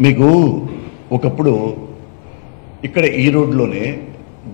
మీకు ఒకప్పుడు ఇక్కడ ఈ రోడ్లోనే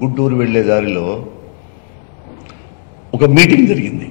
గుంటూరు వెళ్ళే దారిలో ఒక మీటింగ్ జరిగింది.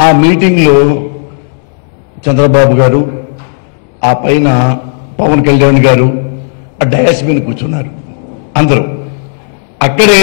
ఆ మీటింగ్లో చంద్రబాబు గారు ఆ పైన పవన్ కళ్యాణ్ గారు ఆ డయాస్ మీద కూర్చున్నారు. అందరూ. అక్కడే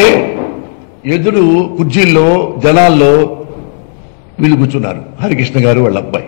ఎదురు కుర్చీల్లో జనాల్లో వీళ్ళు కూర్చున్నారు. హరికృష్ణ గారు వాళ్ళ అబ్బాయి.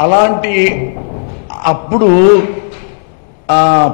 అలాంటి అప్పుడు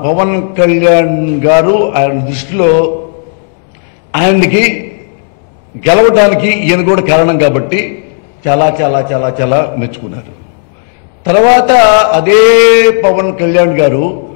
పవన్ కళ్యాణ్ గారు ఆయన దృష్టిలో ఆయనకి గెలవడానికి ఈయన కూడా కారణం కాబట్టి చాలా చాలా చాలా చాలా మెచ్చుకున్నారు. తర్వాత అదే పవన్ కళ్యాణ్ గారు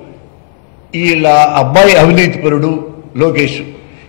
వీళ్ళ అబ్బాయి అవినీతిపరుడు లోకేష్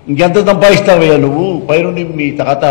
ఇంకెంత సంపాదిస్తావయ్యా నువ్వు? పైనుండి మీ తాత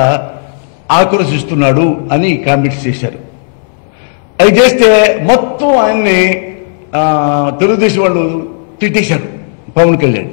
ఆక్రోశిస్తున్నాడు అని కామెంట్స్ చేశారు. అవి చేస్తే మొత్తం ఆయన్ని తెలుగుదేశం వాళ్ళు తిట్టేశారు పవన్ కళ్యాణ్.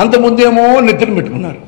అంతకుముందేమో నెత్తిన పెట్టుకున్నారు.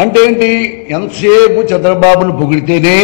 అంటే ఏంటి? ఎంతసేపు చంద్రబాబును పొగిడితేనే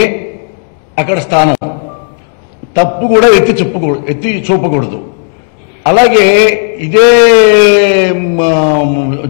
అక్కడ స్థానం. తప్పు కూడా ఎత్తి చెప్పకూడదు ఎత్తి చూపకూడదు. అలాగే ఇదే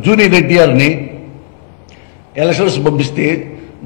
జూనియర్ ఎన్టీఆర్ని ఎలక్షన్స్ పంపిస్తే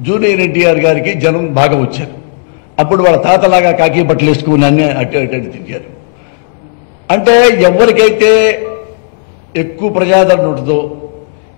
జూనియర్ ఎన్టీఆర్ గారికి జనం బాగా వచ్చారు. అప్పుడు వాళ్ళ తాతలాగా కాకి బట్టలు వేసుకుని అన్ని అటు అటు తిరిగారు. అంటే ఎవరికైతే ఎక్కువ ప్రజాదరణ ఉంటుందో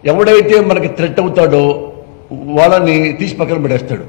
ఎవడైతే మనకి థ్రెట్ అవుతాడో వాళ్ళని తీసి పక్కన పెట్టేస్తాడు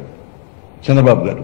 చంద్రబాబు గారు.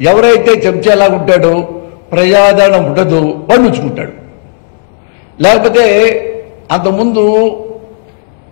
ఎవరైతే చెంచాలాగా ఉంటాడో ప్రజాదరణ ఉండదో వాడు ఉంచుకుంటాడు లేకపోతే అంతకుముందు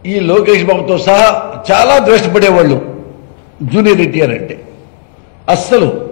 ఈ లోకేష్ బాబుతో సహా చాలా ద్వేషపడేవాళ్ళు జూనియర్ ఎన్టీఆర్ అంటే. అస్సలు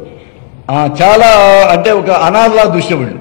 చాలా అంటే ఒక అనాథలా చూసేవాళ్ళు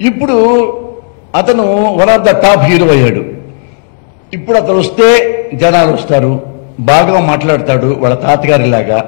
ఇప్పుడు అతను one of the top hero అయ్యాడు. ఇప్పుడు అతను వస్తే జనాలు వస్తారు బాగా మాట్లాడతాడు వాళ్ళ తాతగారిలాగా.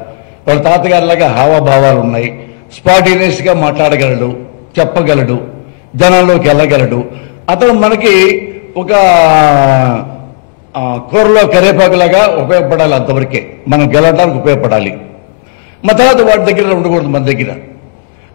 వాళ్ళ తాతగారిలాగా హావభావాలు ఉన్నాయి స్పాటినియస్గా మాట్లాడగలడు చెప్పగలడు జనాల్లోకి వెళ్ళగలడు. అతను మనకి ఒక కూరలో కరేపాకులాగా ఉపయోగపడాలి అంతవరకే. మనం గెలవడానికి ఉపయోగపడాలి. మా తర్వాత వాడి దగ్గర ఉండకూడదు మన దగ్గర.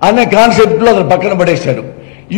అనే కాన్సెప్ట్లో అతను పక్కన పడేశాడు.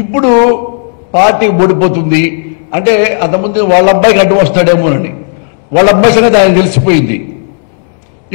ఇప్పుడు పార్టీ ఓడిపోతుంది అంటే అంతకుముందు వాళ్ళ అబ్బాయికి అడ్డు వస్తాడేమోనని వాళ్ళ అబ్బాయి సంగతి ఆయన తెలిసిపోయింది.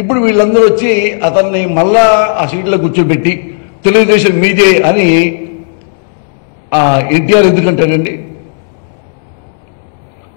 ఇప్పుడు వీళ్ళందరూ వచ్చి అతన్ని మళ్ళా ఆ సీట్లో కూర్చోబెట్టి తెలుగుదేశం మీదే అని ఎన్టీఆర్ ఎందుకంటాడండి?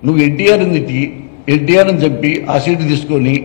నువ్వు ఎన్టీఆర్ ఎందుకు? ఎన్టీఆర్ అని చెప్పి ఆ సీటు తీసుకొని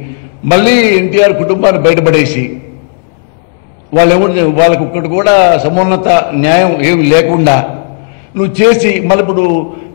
మళ్ళీ ఎన్టీఆర్ కుటుంబాన్ని బయటపడేసి వాళ్ళు ఎవరు వాళ్ళకు ఒక్కటి కూడా సమున్నత న్యాయం ఏమి లేకుండా నువ్వు చేసి మళ్ళీ ఇప్పుడు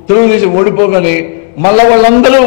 తెలుగుదేశం ఓడిపోగానే మళ్ళీ వాళ్ళందరూ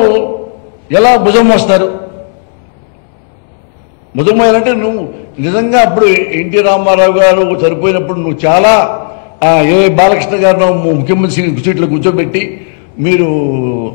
ఎలా భుజం వస్తారు భుజం మోయాలంటే నువ్వు నిజంగా అప్పుడు ఎన్టీ రామారావు గారు చనిపోయినప్పుడు నువ్వు చాలా ఏ బాలకృష్ణ గారు ముఖ్యమంత్రి సీట్లో కూర్చోబెట్టి మీరు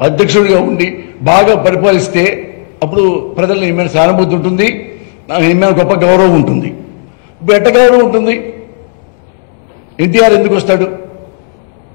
అధ్యక్షుడిగా ఉండి బాగా పరిపాలిస్తే అప్పుడు ప్రజల్లో ఏమైనా సానుభూతి ఉంటుంది ఏమైనా గొప్ప గౌరవం ఉంటుంది. ఇప్పుడు ఉంటుంది? ఎన్టీఆర్ ఎందుకు వస్తాడు?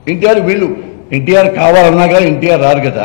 ఎన్టీఆర్ వీళ్ళు ఎన్టీఆర్ కావాలన్నా కానీ ఎన్టీఆర్ రారు కదా.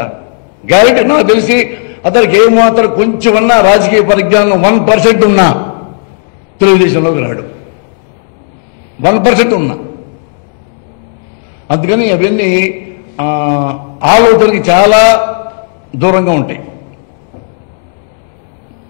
గ్యారెంటీ నాకు తెలిసి అతనికి ఏమాత్రం కొంచెమన్నా రాజకీయ పరిజ్ఞానం వన్ పర్సెంట్ ఉన్నా తెలుగుదేశంలోకి రాడు. వన్ పర్సెంట్ ఉన్నా. అందుకని అవన్నీ ఆలోచనకి చాలా దూరంగా ఉంటాయి.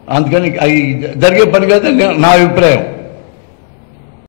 అందుకని అవి జరిగే పని కాదు నా అభిప్రాయం.